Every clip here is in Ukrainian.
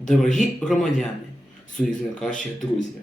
Дорогі громадяни, Союз найкращих друзів.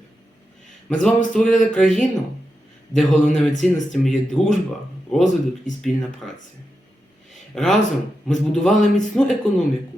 Ми з вами створили країну, де головними цінностями є дружба, розвиток і спільна праця. Разом ми збудували міцну економіку,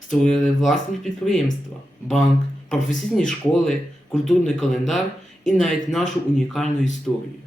створили власні підприємства, банк, професійні школи, культурний календар і навіть нашу унікальну історію.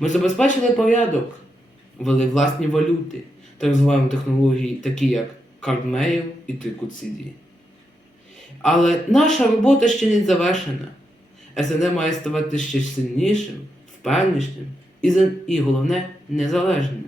Ми забезпечили порядок, ввели власні валюти та розвиваємо технології, такі як CardMail і Tricot Але наша робота ще не завершена. СНД має ставати ще сильнішим, впевненішим і, і головне, незалежним.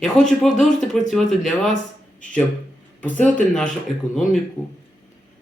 Я хочу продовжити працювати для вас, щоб посилити нашу економіку,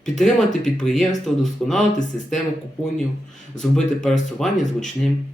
підтримати підприємства, удосконалити систему купонів, зробити пересування зручним,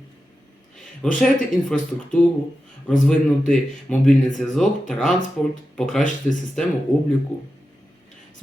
розширити інфраструктуру, розвинути мобільний зв'язок, транспорт, покращити систему обліку,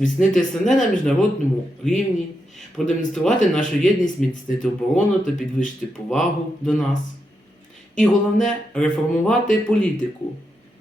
зміцнити СНД на міжнародному рівні, продемонструвати нашу єдність, зміцнити оборону та підвищити повагу до нас. І головне реформувати політику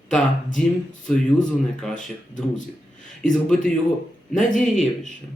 та дім Союзу найкращих друзів і зробити його надієвішим,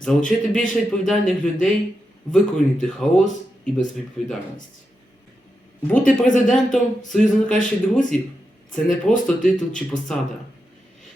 залучити більше відповідальних людей, викорінити хаос і безвідповідальність. Бути президентом Союзу найкращих друзів це не просто титул чи посада,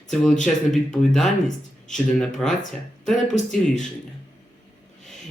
це величезна відповідальність, щоденна праця та непрості рішення.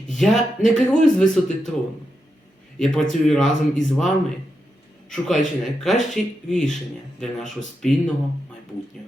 Я не керую з висоти трону. Я працюю разом із вами, шукаючи найкращі рішення для нашого спільного майбутнього.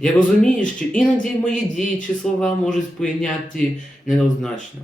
Я розумію, що іноді мої дії чи слова можуть сприйняти неоднозначно.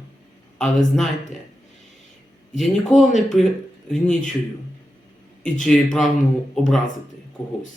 Але знайте, я ніколи не пригнічую і чи прагну образити когось.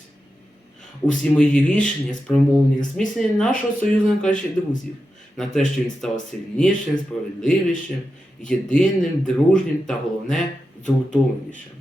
Усі мої рішення спрямовані на зміцнення нашого союзу найкращих друзів, на те, що він став сильнішим, справедливішим, єдиним, дружнім та головне згуртованішим.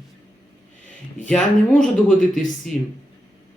Я не можу догодити всім,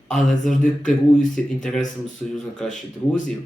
але завжди керуюся інтересами Союзу найкращих друзів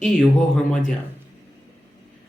і його громадян.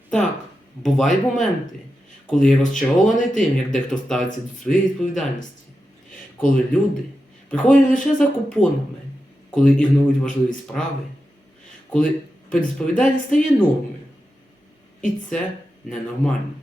Так, бувають моменти, коли я розчарований тим, як дехто ставиться до своєї відповідальності, коли люди приходять лише за купонами, коли ігнорують важливі справи, коли безповідальність стає нормою. І це ненормально.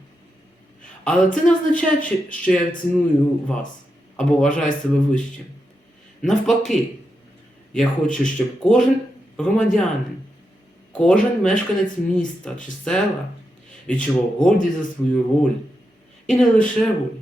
Але це не означає, що я ціную вас або вважаю себе вищим. Навпаки, я хочу, щоб кожен громадянин, кожен мешканець міста чи села відчував гордість за свою роль. І не лише роль,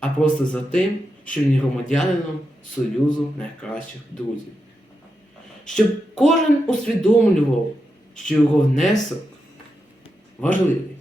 а просто за тим, що він громадянином Союзу найкращих друзів. Щоб кожен усвідомлював, що його внесок важливий.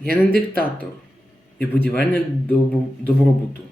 Я не диктатор, я будівельник добробуту.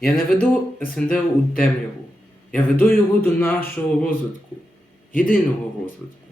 Я не веду СНД у темряву. Я веду його до нашого розвитку, єдиного розвитку.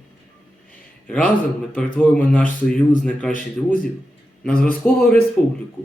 Разом ми перетворимо наш союз найкращих друзів на зразкову республіку,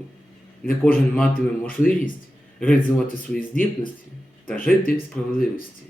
де кожен матиме можливість реалізувати свої здібності та жити в справедливості.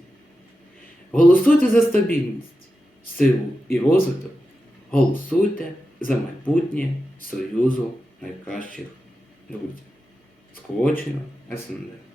Голосуйте за стабільність, силу і розвиток. Голосуйте за майбутнє Союзу найкращих друзів. Скорочено СНД.